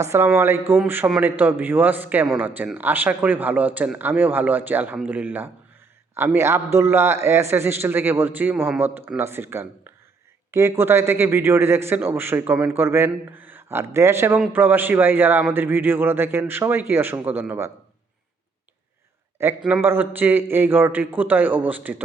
আসসালামু আলাইকুম সম্মানিত ভিউয়ার্স, কেমন আছেন? আশা করি ভালো আছেন, আমিও ভালো আছি, আলহামদুলিল্লাহ। আমি আবদুল্লাহ এস এস স্টিল থেকে বলছি, মোহাম্মদ নাসির খান। কে কোথায় থেকে ভিডিওটি দেখছেন, অবশ্যই কমেন্ট করবেন। আর দেশ এবং প্রবাসী ভাই যারা আমাদের ভিডিওগুলো দেখেন, সবাইকে অসংখ্য ধন্যবাদ। এক নম্বর হচ্ছে, এই ঘরটি কোথায় অবস্থিত?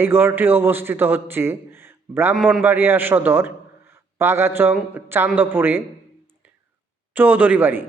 এই ঘরটি অবস্থিত হচ্ছে ব্রাহ্মণবাড়িয়া সদর, পাগাচং, চান্দপুরে। চৌধুরী বাড়ি।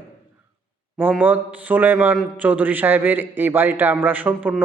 মোহাম্মদ সুলেমান চৌধুরী সাহেবের এই বাড়িটা আমরা সম্পূর্ণ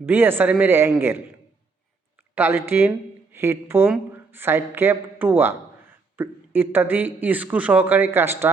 বিএসআরএমের অ্যাঙ্গেল। টালিটিন হিটফোম সাইড ক্যাপ, টুয়া ইত্যাদি স্ক্রু সহকারে কাজটা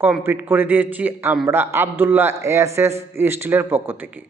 কমপ্লিট করে দিয়েছি আমরা আবদুল্লাহ এস এস স্টিলের পক্ষ থেকে।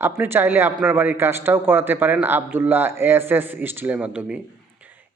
আপনি চাইলে আপনার বাড়ির কাজটাও করাতে পারেন আবদুল্লাহ এস এস স্টিলের মাধ্যমে।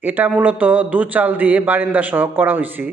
এটা মূলত দু চাল দিয়ে বারিন্দা সহ করা হয়েছে।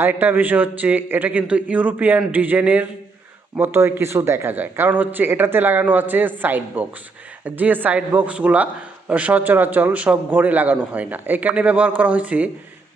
আরেকটা বিষয় হচ্ছে, এটা কিন্তু ইউরোপিয়ান ডিজাইনের মতোই কিছু দেখা যায়। কারণ হচ্ছে, এটাতে লাগানো আছে সাইড বক্স যে সাইড বক্সগুলা সচরাচর সব ঘরে লাগানো হয় না। এখানে ব্যবহার করা হয়েছে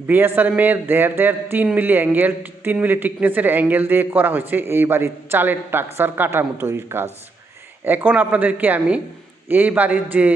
বিএসআরএমের দেড় দেড় তিন মিলি অ্যাঙ্গেল তিন মিলি টিকনেসের অ্যাঙ্গেল দিয়ে করা হয়েছে এই বাড়ির চালের টাকসার কাঠামো তৈরির কাজ। এখন আপনাদেরকে আমি এই বাড়ির যে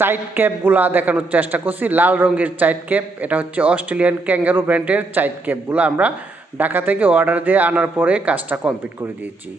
চাইট ক্যাপগুলা দেখানোর চেষ্টা করছি, লাল রঙের চাইট ক্যাপ, এটা হচ্ছে অস্ট্রেলিয়ান ক্যাঙ্গারু ব্র্যান্ডের চাইট ক্যাপগুলো আমরা ঢাকা থেকে অর্ডার দিয়ে আনার পরে কাজটা কমপ্লিট করে দিয়েছি।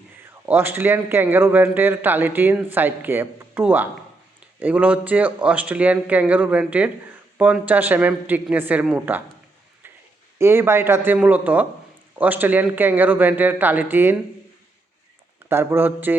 অস্ট্রেলিয়ান ক্যাঙ্গারু ব্র্যান্ডের টালিটিন সাইড ক্যাপ টু ওয়ান এগুলো হচ্ছে অস্ট্রেলিয়ান ক্যাঙ্গারু ব্র্যান্ডের পঞ্চাশ এম এম টিকনেসের মোটা। এই বাড়িটাতে মূলত অস্ট্রেলিয়ান ক্যাঙ্গারু ব্র্যান্ডের টালিটিন, তারপরে হচ্ছে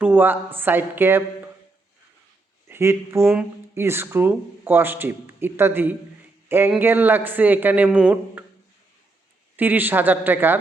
টুয়া side cap heat foam screw, কস্টিপ ইত্যাদি। অ্যাঙ্গেল লাগছে এখানে মোট তিরিশ হাজার টাকার।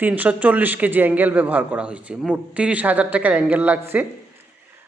তিনশো চল্লিশ কেজি অ্যাঙ্গেল ব্যবহার করা হয়েছে। মোট তিরিশ হাজার টাকার অ্যাঙ্গেল লাগছে।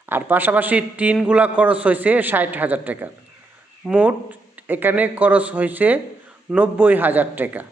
আর পাশাপাশি টিনগুলা খরচ হয়েছে ষাট হাজার টাকার মোট এখানে খরচ হয়েছে নব্বই হাজার টাকা।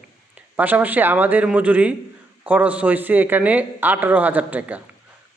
পাশাপাশি আমাদের মজুরি খরচ হয়েছে এখানে আঠারো হাজার টাকা।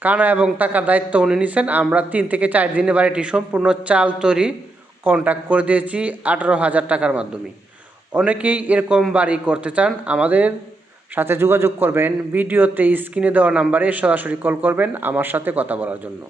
কানা এবং টাকার দায়িত্ব উনি নিছেন। আমরা তিন থেকে চার দিনে বাড়িটি সম্পূর্ণ চাল তৈরি কন্ট্যাক্ট করে দিয়েছি আঠারো হাজার টাকার মাধ্যমে। অনেকেই এরকম বাড়ি করতে চান, আমাদের সাথে যোগাযোগ করবেন, ভিডিওতে স্ক্রিনে দেওয়া নাম্বারে সরাসরি কল করবেন আমার সাথে কথা বলার জন্য।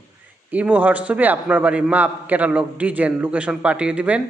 ইমো, হোয়াটসঅ্যাপে আপনার বাড়ির মাপ, ক্যাটালগ, ডিজাইন, লোকেশন পাঠিয়ে দিবেন।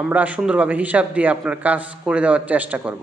আমরা সুন্দরভাবে হিসাব দিয়ে আপনার কাজ করে দেওয়ার চেষ্টা করব।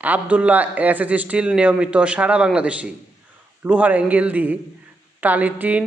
আবদুল্লাহ এস এস স্টিল নিয়মিত সারা বাংলাদেশি লোহার অ্যাঙ্গেল দিয়ে টালিটিন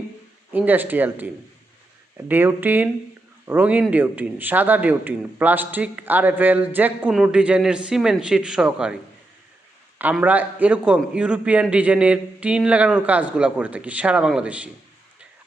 ইন্ডাস্ট্রিয়াল টিন ডেউটিন রঙিন ডেউটিন সাদা ডেউটিন প্লাস্টিক আর এল যে কোনো ডিজাইনের সিমেন্ট শিট সহকারী। আমরা এরকম ইউরোপিয়ান ডিজাইনের টিন লাগানোর কাজগুলো করে থাকি সারা বাংলাদেশি।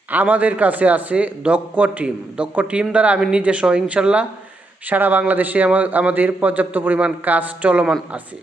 আমাদের কাছে আছে দক্ষ টিম। দক্ষ টিম দ্বারা আমি নিজে সহ ইনশাল্লাহ সারা বাংলাদেশে আমাদের পর্যাপ্ত পরিমাণ কাজ চলমান আছে।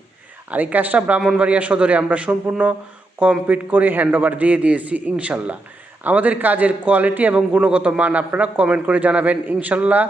আর এই কাজটা ব্রাহ্মণবাড়িয়া সদরে আমরা সম্পূর্ণ কমপ্লিট করে হ্যান্ডওভার দিয়ে দিয়েছি, ইনশাল্লাহ। আমাদের কাজের কোয়ালিটি এবং গুণগত মান আপনারা কমেন্ট করে জানাবেন, ইনশাল্লাহ।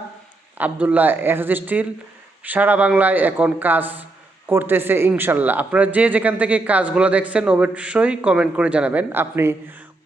আবদুল্লাহ এস স্টিল, সারা বাংলায় এখন কাজ করতেছে, ইনশাল্লাহ। আপনারা যে যেখান থেকে কাজগুলো দেখছেন, অবশ্যই কমেন্ট করে জানাবেন, আপনি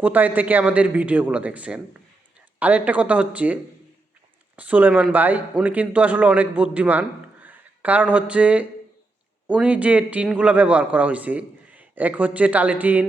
কোথায় থেকে আমাদের ভিডিওগুলো দেখছেন। আরেকটা কথা হচ্ছে, সুলেমান ভাই, উনি কিন্তু আসলে অনেক বুদ্ধিমান। কারণ হচ্ছে, উনি যে টিনগুলো ব্যবহার করা হয়েছে এক হচ্ছে টালিটিন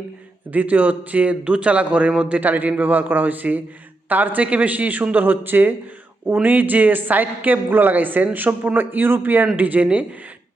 দ্বিতীয় হচ্ছে দুচালা ঘরের মধ্যে টালিটিন ব্যবহার করা হয়েছে। তার থেকে বেশি সুন্দর হচ্ছে উনি যে সাইড ক্যাপগুলো লাগাইছেন, সম্পূর্ণ ইউরোপিয়ান ডিজাইনে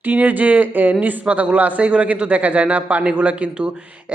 টিনের যে নিচ পাতাগুলো আছে, এগুলো কিন্তু দেখা যায় না। পানিগুলো কিন্তু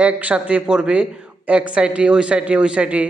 একসাথে পড়বে, এক সাইডে ওই সাইডে ওই সাইডে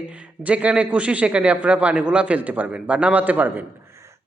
যেখানে খুশি সেখানে আপনারা পানিগুলো ফেলতে পারবেন বা নামাতে পারবেন।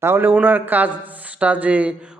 তাহলে ওনার কাজটা যে,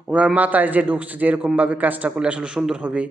ওনার মাথায় যে ঢুকছে যে এরকমভাবে কাজটা করলে আসলে সুন্দর হবে।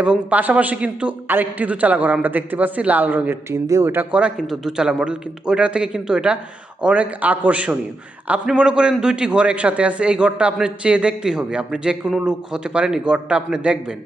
এবং পাশাপাশি কিন্তু আরেকটি দুচালা ঘর আমরা দেখতে পাচ্ছি, লাল রঙের টিন দিয়ে ওইটা করা কিন্তু দুচালা মডেল কিন্তু ওইটার থেকে কিন্তু এটা অনেক আকর্ষণীয়। আপনি মনে করেন দুইটি ঘর একসাথে আছে, এই ঘরটা আপনি চেয়ে দেখতেই হবে। আপনি যে কোনো লোক হতে পারেন ঘরটা আপনি দেখবেন।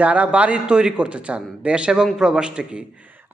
যারা বাড়ি তৈরি করতে চান, দেশ এবং প্রবাস থেকে,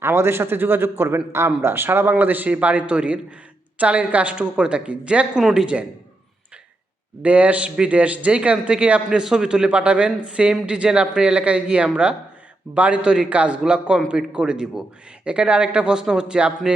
আমাদের সাথে যোগাযোগ করবেন আমরা। সারা বাংলাদেশে বাড়ি তৈরির চালের কাজটুকু করে থাকি, যে কোনো ডিজাইন দেশ, বিদেশ, যেইখান থেকে আপনি ছবি তুলে পাঠাবেন সেম ডিজাইন আপনার এলাকায় গিয়ে আমরা বাড়ি তৈরির কাজগুলো কমপ্লিট করে দিব। এখানে আরেকটা প্রশ্ন হচ্ছে, আপনি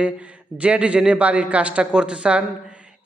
যে ডিজাইনে বাড়ির কাজটা করতে চান,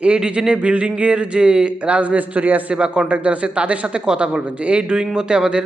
এই ডিজাইনে বিল্ডিংয়ের যে রাজমিস্ত্রি আছে বা কন্ট্রাক্টর আছে, তাদের সাথে কথা বলবেন যে, এই ডুইং মতে আমাদের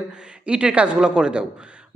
ইটের কাজগুলো করে দাও।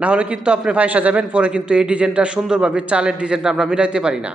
না হলে কিন্তু আপনি ফাইসা যাবেন, পরে কিন্তু এই ডিজাইনটা সুন্দরভাবে চালের ডিজাইনটা আমরা মিলাইতে পারি না।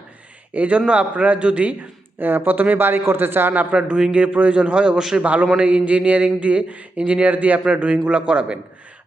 এই জন্য আপনারা যদি প্রথমে বাড়ি করতে চান, আপনার ডুইংয়ের প্রয়োজন হয়, অবশ্যই ভালো মানের ইঞ্জিনিয়ারিং দিয়ে ইঞ্জিনিয়ার দিয়ে আপনার ডুইংগুলো করাবেন।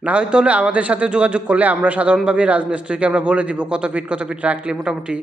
না হয়তো হলে আমাদের সাথে যোগাযোগ করলে আমরা সাধারণভাবে রাজমিস্ত্রিকে আমরা বলে দিব, কত ফিট কত ফিট রাখলে মোটামুটি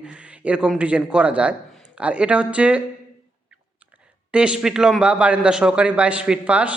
এরকম ডিজাইন করা যায়। আর এটা হচ্ছে তেইশ ফিট লম্বা, বারিন্দা সহকারী বাইশ ফিট পাশ।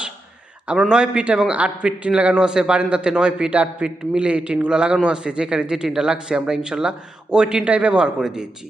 আমরা নয় ফিট এবং আট ফিট টিন লাগানো আছে, বারিন্দাতে নয় ফিট, আট ফিট মিলে এই টিনগুলো লাগানো আছে, যেখানে যে টিনটা লাগছে আমরা ইনশাল্লাহ ওই টিনটাই ব্যবহার করে দিয়েছি।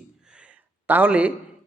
তাহলে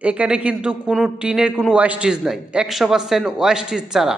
এখানে কিন্তু কোনো টিনের কোনো ওয়াইস্টিজ নাই। একশো পার্সেন্ট ওয়াইস্টিজ ছাড়া।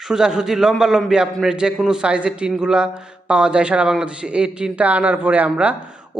সোজাসুজি লম্বা লম্বি আপনার যে কোনো সাইজের টিনগুলা পাওয়া যায় সারা বাংলাদেশে। এই টিনটা আনার পরে আমরা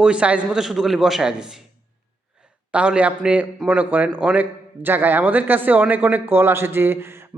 ওই সাইজ মতো শুধু খালি বসায় দিছি। তাহলে আপনি মনে করেন অনেক জায়গায় আমাদের কাছে অনেক অনেক কল আসে যে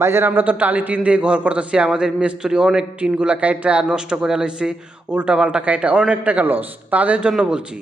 বাইজান আমরা তো টালি টিন দিয়ে ঘর করতেছি, আমাদের মিস্ত্রি অনেক টিনগুলা কাইটা নষ্ট করে লাইছে উল্টা পাল্টা কাইটা অনেক টাকা লস। তাদের জন্য বলছি,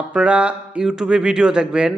আপনারা ইউটিউবে ভিডিও দেখবেন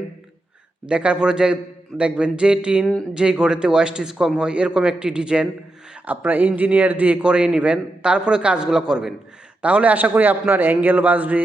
দেখার পরে যে দেখবেন যে টিন যেই ঘরেতে ওয়াস্টিজ কম হয়, এরকম একটি ডিজাইন আপনার ইঞ্জিনিয়ার দিয়ে করে নেবেন, তারপরে কাজগুলো করবেন। তাহলে আশা করি আপনার অ্যাঙ্গেল বাঁচবে,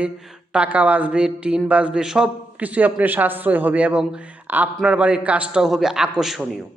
টাকা বাঁচবে, টিন বাঁচবে, সব কিছুই আপনার সাশ্রয় হবে এবং আপনার বাড়ির কাজটাও হবে আকর্ষণীয়।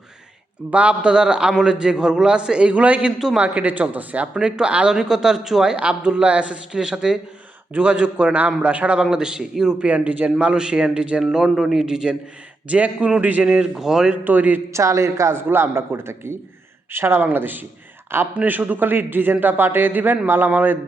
বাপ দাদার আমলের যে ঘরগুলো আছে, এইগুলাই কিন্তু মার্কেটে চলতেছে। আপনি একটু আধুনিকতার চোয়ায় আবদুল্লাহ অ্যাসেস্টিলের সাথে যোগাযোগ করেন, আমরা সারা বাংলাদেশে ইউরোপিয়ান ডিজাইন, মালয়েশিয়ান ডিজাইন, লন্ডনীয় ডিজাইন যে কোনো ডিজাইনের ঘরের তৈরির চালের কাজগুলো আমরা করে থাকি সারা বাংলাদেশি। আপনি শুধু খালি ডিজাইনটা পাঠিয়ে দিবেন, মালামালের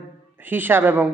হিসাব এবং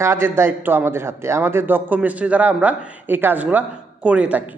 কাজের দায়িত্ব আমাদের হাতে। আমাদের দক্ষ মিস্ত্রি দ্বারা আমরা এই কাজগুলো করে থাকি।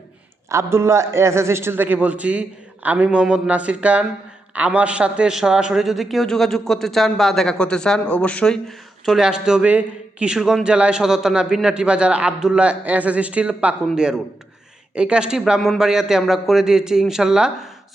আবদুল্লাহ এস এস স্টিল থেকে বলছি, আমি মোহাম্মদ নাসির খান। আমার সাথে সরাসরি যদি কেউ যোগাযোগ করতে চান বা দেখা করতে চান, অবশ্যই চলে আসতে হবে কিশোরগঞ্জ জেলায় সদর থানা বিন্নাটি বাজার Abdullah S S steel Pakundia route এই কাজটি ব্রাহ্মণবাড়িয়াতে আমরা করে দিয়েছি, ইনশাল্লাহ।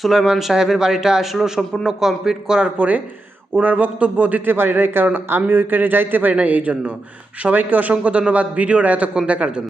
সুলাইমান সাহেবের বাড়িটা আসলে সম্পূর্ণ কমপ্লিট করার পরে ওনার বক্তব্য দিতে পারি নাই, কারণ আমি ওইখানে যাইতে পারি না এই জন্য। সবাইকে অসংখ্য ধন্যবাদ ভিডিওটা এতক্ষণ দেখার জন্য।